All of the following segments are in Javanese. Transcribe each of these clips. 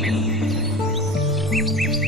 mesmo.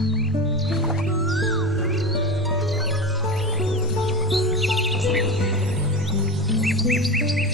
Thank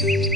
you.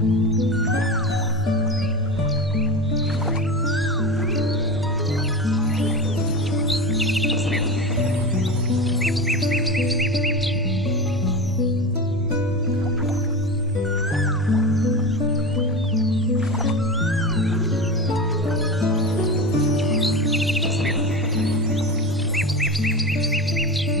うん。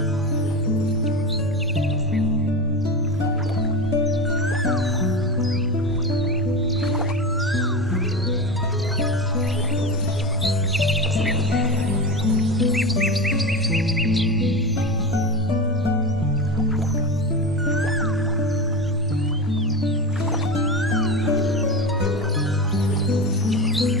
うん。